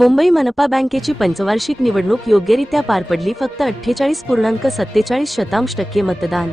मुंबई मनपा बँकेची पंचवार्षिक निवडणूक योग्यरित्या पार पडली फक्त अठ्ठेचाळीस पूर्णांक सत्तेचाळीस शतांश टक्के मतदान.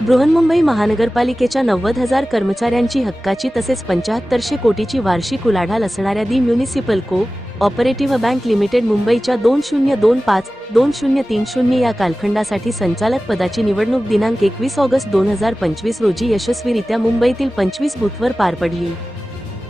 बृहन्मुंबई महानगरपालिकेच्या नव्वद हजार कर्मचाऱ्यांची हक्काची तसेच पंचाहत्तरशे कोटीची वार्षिक उलाढाल असणाऱ्या the municipal cooperative bank limited मुंबईच्या दोन शून्य दोन पाच दोन शून्य तीन शून्य या कालखंडासाठी संचालक पदाची निवडणूक दिनांक एकवीस ऑगस्ट दोन हजार पंचवीस रोजी यशस्वीरित्या मुंबईतील पंचवीस बूथवर पार पडली.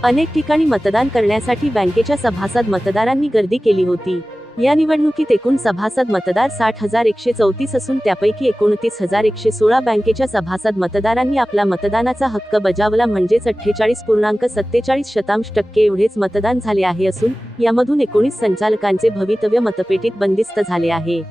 अनेक ठिकाणी मतदान करण्यासाठी बँकेच्या सभासद मतदारांनी गर्दी केली होती. या निवडणुकीत एकूण सभासद मतदार साठ हजार एकशे चौतीस असून त्यापैकी एकोणतीस हजार एकशे सोळा बँकेच्या सभासद मतदारांनी आपला मतदानाचा हक्क बजावला म्हणजेच अठ्ठेचाळीस पूर्णांक सत्तेचाळीस शतांश टक्के एवढेच मतदान झाले आहे असून यामधून एकोणीस संचालकांचे भवितव्य मतपेटीत बंदिस्त झाले आहे.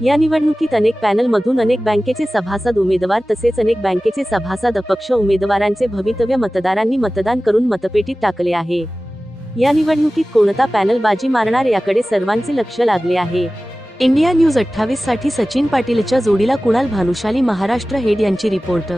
या निवडणुकीत अनेक पॅनलमधून अनेक बँकेचे सभासद उमेदवार तसेच अनेक बँकेचे सभासद अपक्ष उमेदवारांचे भवितव्य मतदारांनी मतदान करून मतपेटीत टाकले आहे. या निवडणुकीत कोणता पॅनल बाजी मारणार याकडे सर्वांचे लक्ष लागले आहे. इंडिया न्यूज अठ्ठावीससाठी सचिन पाटीलच्या जोडीला कुणाल भानुशाली महाराष्ट्र हेड यांची रिपोर्ट.